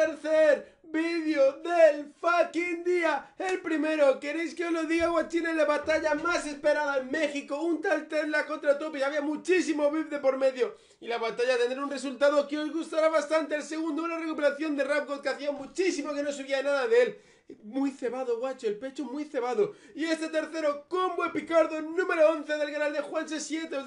tercer vídeo del fucking día. El primero, ¿queréis que os lo diga, guachines? La batalla más esperada en México. Un tal Tesla contra Topi. Había muchísimo beef de por medio. Y la batalla tendrá un resultado que os gustará bastante. El segundo, una recuperación de Rapgod que hacía muchísimo que no subía nada de él. Muy cebado, guacho, el pecho muy cebado. Y este tercero, combo epicardo número 11 del canal de Juanse7. Os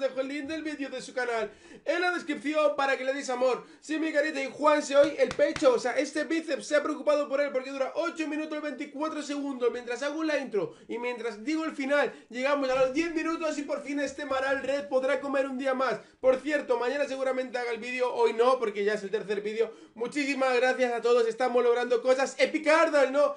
dejo el link del vídeo de su canal en la descripción para que le deis amor. Sí, mi carita y Juanse hoy el pecho, o sea, este bíceps se ha preocupado por él porque dura 8 minutos y 24 segundos mientras hago la intro y mientras digo el final. Llegamos a los 10 minutos y por fin este Maral Red podrá comer un día más. Por cierto, mañana seguramente haga el vídeo, hoy no, porque ya es el tercer vídeo. Muchísimas gracias a todos, estamos logrando cosas epicardas, ¿no?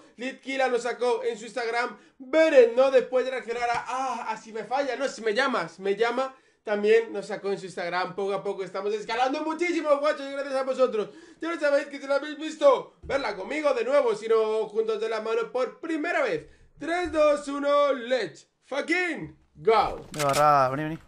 Litkila lo sacó en su Instagram. Beren, ¿no? Después de reaccionar a. Ah, así me falla, no, si me llamas, me llama. También nos sacó en su Instagram. Poco a poco estamos escalando muchísimo, guachos. Gracias a vosotros. Ya lo sabéis que si la habéis visto, verla conmigo de nuevo, sino juntos de la mano por primera vez. 3, 2, 1, let's fucking go. Me barra, vení, vení.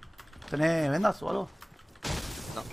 ¿Tenés vendas o algo? No.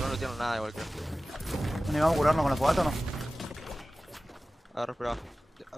No, no tiene nada igual creo. Vení, vamos a curarnos con la fogata o no? Agarro, espera.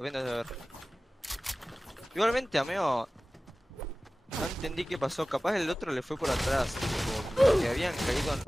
Vendas de ver. Igualmente, amigo. No entendí qué pasó. Capaz el otro le fue por atrás. Como que habían caído en...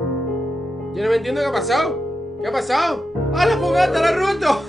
Yo no me entiendo qué ha pasado. ¿Qué ha pasado? ¡Ah, la fogata la ha roto!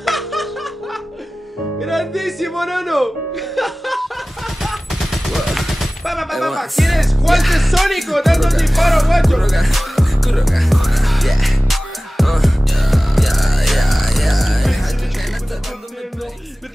¡Grandísimo, nano! ¡Pa, pa, pa, pa, pa! ¿Quién es? ¡Juan de Sónico! ¡Dando un disparo, guacho!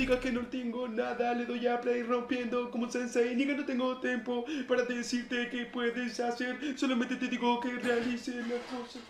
Me diga que no tengo nada, le doy a play rompiendo como sensei, ni que no tengo tiempo para decirte qué puedes hacer, solamente te digo que realices las cosas.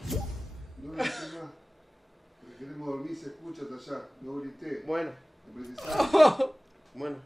No más. Porque queremos dormir, se escucha hasta allá. No grité. Bueno. Bueno.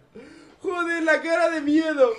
Joder, la cara de miedo.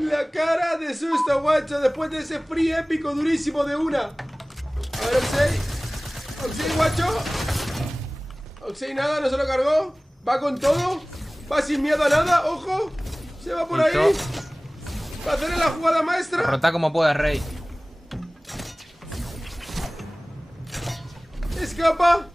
La cara de susto, guacho. Después de ese free épico durísimo de una. A ver, Oxey. Oxey, guacho. Oxey, nada, no se lo cargó. Va con todo. Va sin miedo a nada, ojo. Se va por ahí. Va a hacer la jugada maestra. Rota como puedas, rey. Escapa.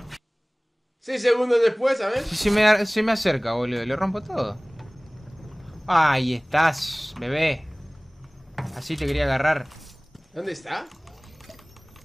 Seis segundos después, a ver. Si se me, me acerca, boludo, le rompo todo. Ahí estás, bebé. Así te quería agarrar. ¿Dónde está?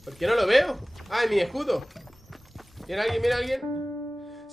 ¿Por qué no lo veo? Ah, en mi escudo. Mira alguien, mira alguien.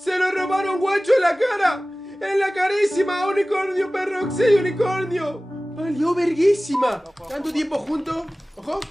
¡Se lo robaron, guacho, en la cara! ¡En la carísima! ¡Unicornio, perro! ¡Sí, unicornio! ¡Valió verguísima! ¿Tanto tiempo juntos? ¡Ojo!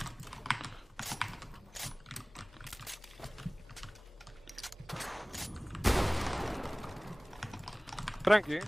Tranqui.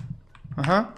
Ajá.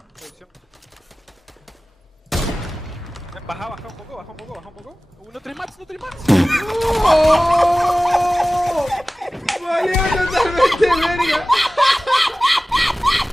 Baja, baja un poco, baja un poco, baja un poco. Uno, tres mats, no tres mats. ¡Oh! ¡Valió totalmente verga!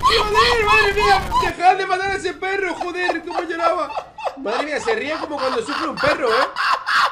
¡Joder, madre mía! ¡Dejad de matar a ese perro! ¡Joder, cómo lloraba! Madre mía, se ríe como cuando sufre un perro, ¿eh?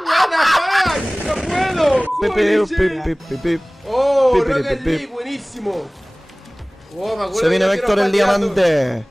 ¡What the fuck! ¡No puedo! ¡Holy shit! ¡Oh, Pi, pi, Rocket. League! ¡Buenísimo! Oh, me acuerdo Se viene de Vector el diamante.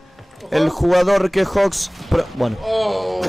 El Ojo. jugador que Hawks. pro- Bueno. ¡Oh!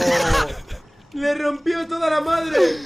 ¡Le rompió toda la madre!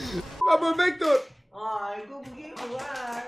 ¡Vamos, Vector! Ay, ¿cómo quiero jugar?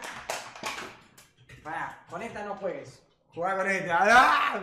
Pará, con esta no juegues. Juega con esta. ¡Ah!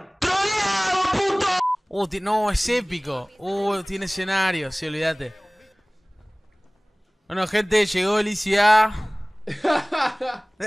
Uh, ti- no, es épico. Uh, tiene escenario, sí, olvídate. Bueno, gente, llegó el ICA.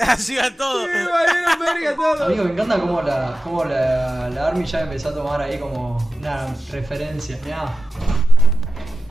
Así va todo. ¡Sí, valieron verga todo! Amigo, me encanta cómo la, cómo la, la Army ya empezó a tomar ahí como una referencia. Mirá.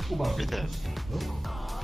Upa. ¿Viste?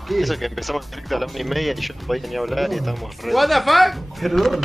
¿Qué es? Eso que empezamos directo a la una y media y yo no podía ni hablar y estábamos re... ¿What the fuck? Perdón.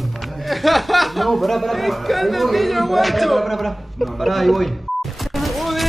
No, pará, pará, pará. voy, el niño, pará, guacho. Pará, pará, pará. No, pará, ahí voy.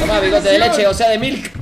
Tomá, bigote de leche, o sea, de milk.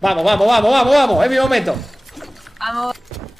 Vamos, vamos, vamos, vamos, vamos. Es mi momento. Vamos.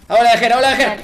Ahora de ahora de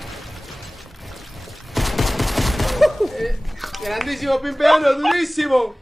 Grandísimo pimpeano, durísimo.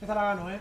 Esta la gano, eh.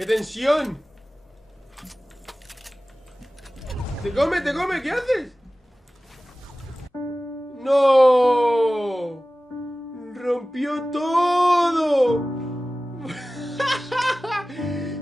¡Qué tensión! ¡Te come, te come! ¿Qué haces? ¡No! ¡Rompió todo!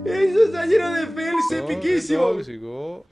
¡Es Esto está lleno de fails epiquísimo. Tóxico.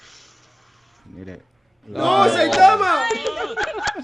Mire. ¡No, Saitama!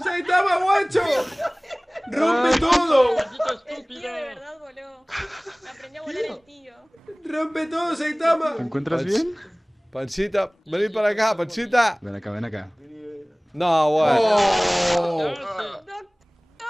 ¡Saitama, guacho! ¡Rompe todo! El tío de verdad voló. Aprendió a volar el tío. ¡Rompe todo, Saitama! ¿Te encuentras Panch- bien? Panchita, vení para acá, Panchita. Ven acá, ven acá. No, bueno. Oh.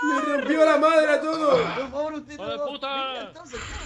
¡Le rompió la madre a todo! Por favor, usted ¡Hijo de puta!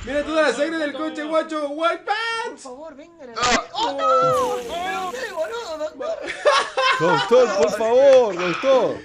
¡Mira toda la sangre del coche, guacho! ¡White Por Pants! favor, vengan a ¡Oh, no! ¡Qué boludo, doctor! Doctor, por favor, doctor.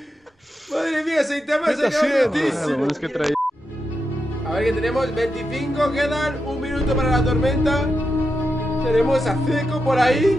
¡Madre mía, Saitama ¿Qué se ha está quedado haciendo? rotísimo! es que traía. A ver que tenemos 25, quedan un minuto para la tormenta. Tenemos a Zeco por ahí.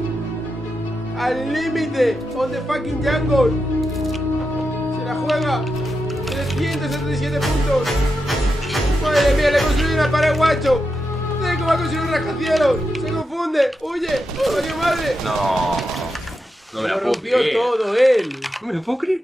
Al límite, on the fucking jungle. Se la juega. 377 puntos. Madre mía, le construye una pared, guacho. Zeco va a construir un rascacielos. Se confunde. Huye. ¡Coño madre! No. No me Lo la puedo rompió todo él. No me lo puedo creer.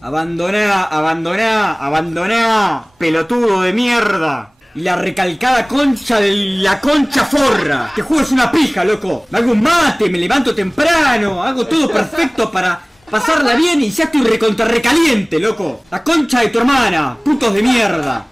Abandoná, abandoná, abandoná, pelotudo de mierda. Y la recalcada concha de la concha forra. Este juego es una pija, loco. Me hago un mate, me levanto temprano, hago todo perfecto para pasarla bien y ya estoy recontra recaliente, loco. La concha de tu hermana, putos de mierda.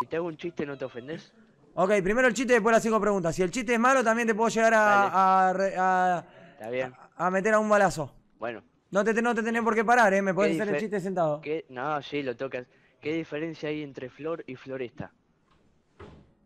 Si te hago un chiste, ¿no te ofendes? Ok, primero el chiste, después las cinco preguntas. Si el chiste es malo, también te puedo llegar a, a, re- a- Está bien. a meter a un balazo. Bueno. No te, no te tenés por qué parar, ¿eh? Me puedes ¿qué hacer el chiste sentado. qué- No, sí, lo tocas. ¿Qué diferencia hay entre flor y floresta?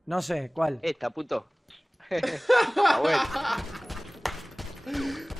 No sé, ¿cuál? Esta, puto. Ah, bueno.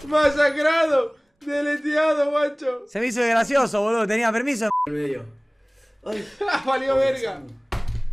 Masacrado. Deleteado, guacho. Se me hizo gracioso, boludo. Tenía permiso. Valió verga.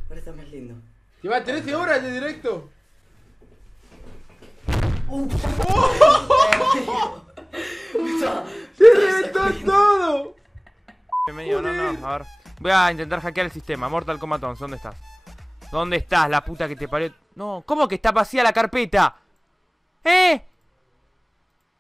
Ahora está más lindo. Lleva 13 horas de directo. ¡Se reventó todo! Bienvenido, no, no, a ver. Voy a intentar hackear el sistema. Mortal Kombat 11, ¿dónde estás? ¿Dónde estás, la puta que te parió? No, ¿cómo que está vacía la carpeta? ¿Eh?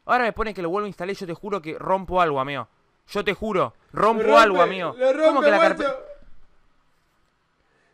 Ahora me pone que lo vuelvo a instalar y yo te juro que rompo algo, amigo. Yo te juro, rompo rompe, algo, amigo. Lo rompe, ¿Cómo que la carpeta?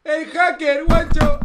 ¡El hacker, guacho!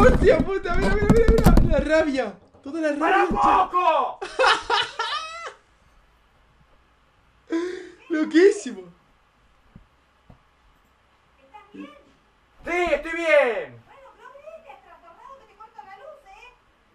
¡Hostia puta! ¡Mira, mira, mira! mira. La rabia. Toda la rabia. poco! Loquísimo. Sí, estoy bien.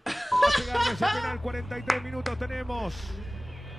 a pegarle ese penal, 43 minutos tenemos.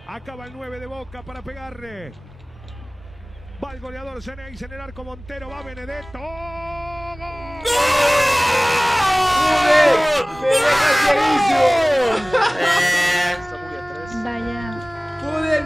Acaba el 9 de Boca para pegarle. Va el goleador Zeneis en el arco Montero, va Benedetto. ¡Oh.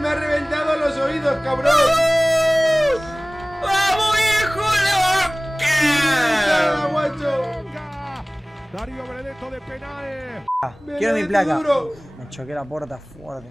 Vaya. ¡Joder, me ha reventado los oídos, cabrón! ¡Vamos, hijo ¡Nada, guacho! Darío Benedetto de penal. Quiero mi placa. duro. Me choqué la puerta fuerte.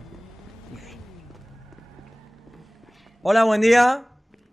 Hola, buen día.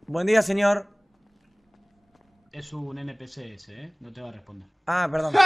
Buen día, señor. Es un NPC ese, ¿eh? No te va a responder. Ah, perdón.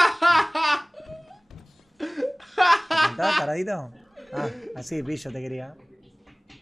¿Estás taradito? Ah, así, pillo te quería.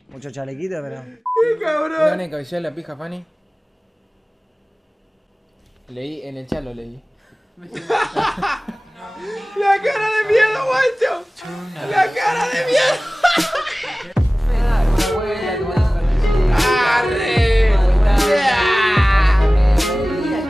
Mucho chalequito, pero. ¡Qué cabrón! ¿Van a cabecear la pija, Fanny? Leí, en el chat lo leí. ¡La cara de miedo, guacho! ¡La cara de miedo! ¡Arre!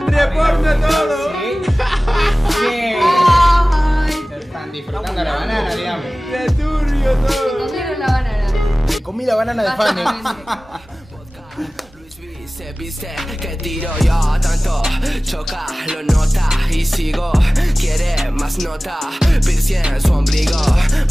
¡Reporta todo! Están disfrutando la banana, digamos. ¡Qué turbio todo! Comieron la banana. De Fanny. Se viste que tiro yo tanto Choca, lo nota y sigo Quiere más nota Piercing su ombligo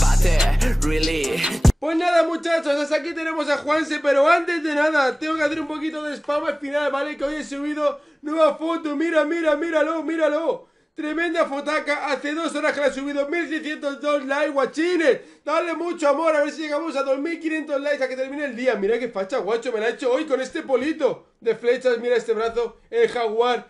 Bate, really Pues nada muchachos, hasta aquí tenemos a Juanse, pero antes de nada, tengo que hacer un poquito de spam al final, ¿vale? Que hoy he subido nueva foto, mira, mira, míralo, míralo. Tremenda fotaca, hace dos horas que la he subido, 1602 likes, guachines. Dale mucho amor, a ver si llegamos a 2500 likes a que termine el día. Mira qué facha, guacho, me la he hecho hoy con este polito de flechas, mira este brazo, el jaguar,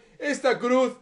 esta cruz.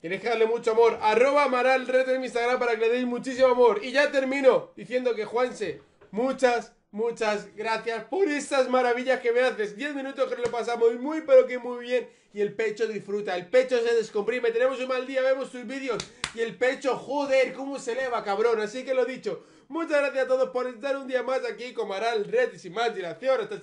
Tienes que darle mucho amor. Arroba Amaral Red en mi Instagram para que le deis muchísimo amor. Y ya termino diciendo que Juanse, muchas, Muchas gracias por estas maravillas que me haces. 10 minutos que lo pasamos muy pero que muy bien. Y el pecho disfruta, el pecho se descomprime. Tenemos un mal día, vemos tus vídeos. Y el pecho, joder, cómo se eleva, cabrón. Así que lo dicho. Muchas gracias a todos por estar un día más aquí con Maral Red y sin más dilación. Hasta el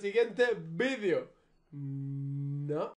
siguiente vídeo. No.